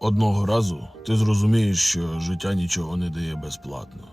Одного разу ти зрозумієш, що життя нічого не дає безплатно.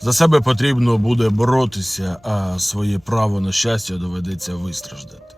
За себе потрібно буде боротися, а своє право на щастя доведеться вистраждати.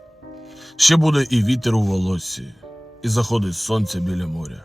Ще буде і вітер у волоссі, і заходить сонце біля моря,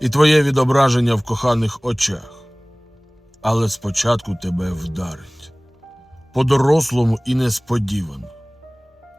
і твоє відображення в коханих очах. Але спочатку тебе вдарить. По-дорослому і несподівано,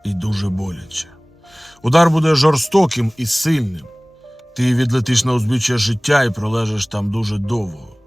і дуже боляче. Удар буде жорстоким і сильним. Ти відлетиш на узбіччя життя і пролежиш там дуже довго,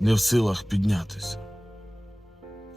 не в силах піднятися.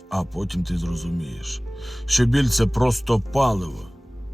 А потім ти зрозумієш, що біль це просто паливо,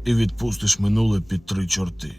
і відпустиш минуле під три чорти.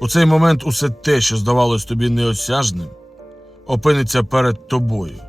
У цей момент усе те, що здавалось тобі неосяжним, опиниться перед тобою.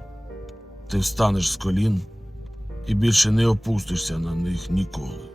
Ти встанеш з колін і більше не опустишся на них ніколи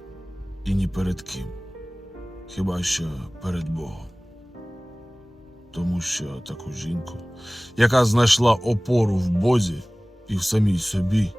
і ні перед ким, хіба що перед Богом тому що таку жінку, яка знайшла опору в Бозі і в самій собі,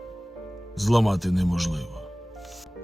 зламати неможливо.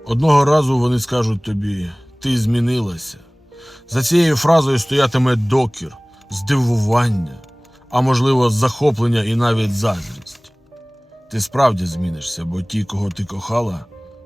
Одного разу вони скажуть тобі, ти змінилася. За цією фразою стоятиме докір, здивування, а можливо, захоплення і навіть заздрість. Ти справді змінишся, бо ті, кого ти кохала,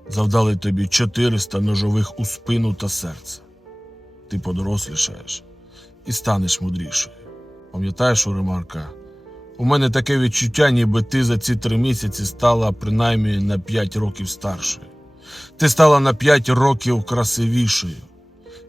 завдали тобі 400 ножових у спину та серце. Ти подорослішаєш і станеш мудрішою. Пам'ятаєш, у ремарка? У мене таке відчуття, ніби ти за ці три місяці стала принаймні на 5 років старшою. Ти стала на 5 років красивішою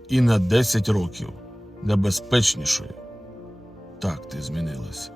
і на 10 років небезпечнішою. Так, ти змінилася.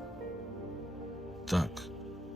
Так,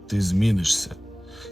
ти змінишся.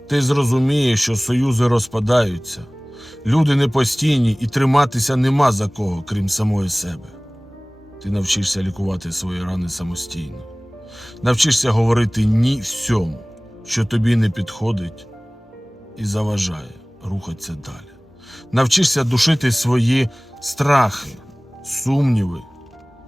Ти зрозумієш, що союзи розпадаються. Люди непостійні і триматися нема за кого, крім самої себе. Ти навчишся лікувати свої рани самостійно. Навчишся говорити ні всьому, що тобі не підходить і заважає рухатися далі. Навчишся душити свої страхи, сумніви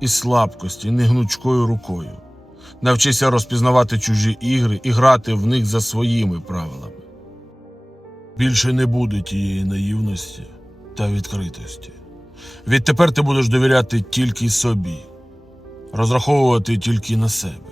і слабкості негнучкою рукою. Навчишся розпізнавати чужі ігри і грати в них за своїми правилами. Більше не буде тієї наївності та відкритості. Відтепер ти будеш довіряти тільки собі, розраховувати тільки на себе.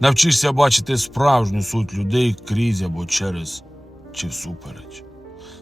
Навчишся бачити справжню суть людей крізь або через чи всупереч.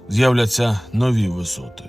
З'являться нові висоти,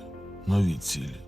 нові цілі.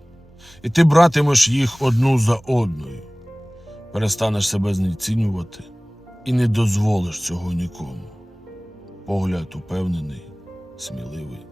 І ти братимеш їх одну за одною. Перестанеш себе знецінювати і не дозволиш цього нікому. Погляд упевнений, сміливий,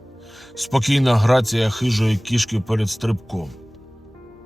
спокійна грація хижої кішки перед стрибком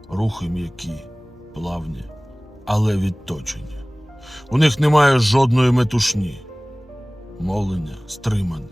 рухи м'які, плавні, але відточені. У них немає жодної метушні, мовлення стримане,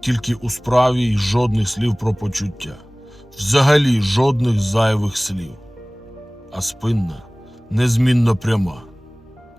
тільки у справі й жодних слів про почуття, взагалі жодних зайвих слів, а спинна незмінно пряма,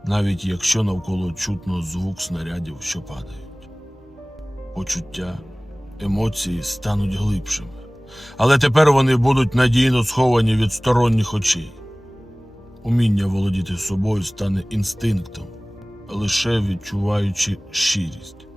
навіть якщо навколо чутно звук снарядів, що падають. Почуття, емоції стануть глибшими але тепер вони будуть надійно сховані від сторонніх очей. Уміння володіти собою стане інстинктом, лише відчуваючи щирість,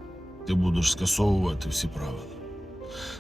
ти будеш скасовувати всі правила.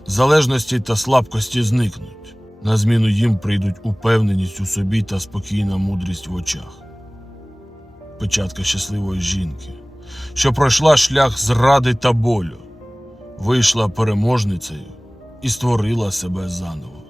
Залежності та слабкості зникнуть. На зміну їм прийдуть упевненість у собі та спокійна мудрість в очах. Печатка щасливої жінки, що пройшла шлях зради та болю, вийшла переможницею і створила себе заново.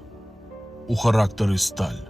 У характері сталь.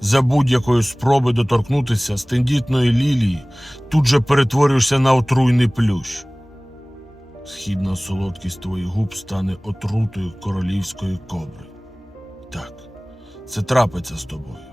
За будь-якої спроби доторкнутися з тендітної лілії тут же перетворюєшся на отруйний плющ. Східна солодкість твоїх губ стане отрутою королівської кобри. Так, це трапиться з тобою.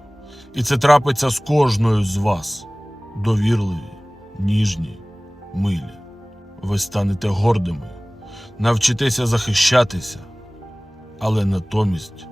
І це трапиться з кожною з вас. Довірливі, ніжні, милі. Ви станете гордими, навчитеся захищатися але натомість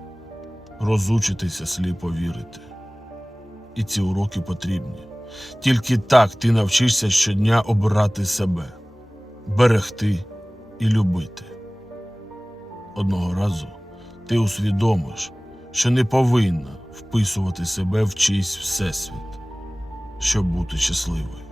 розучитися сліпо вірити. І ці уроки потрібні. Тільки так ти навчишся щодня обирати себе, берегти і любити. Одного разу ти усвідомиш, що не повинна вписувати себе в чийсь всесвіт, щоб бути щасливою.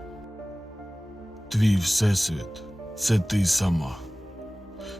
Твій всесвіт це ти сама.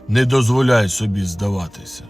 Не дозволяй собі здаватися.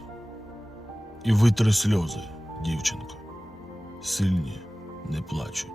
І витри сльози, дівчинко. Сильні не плачуть.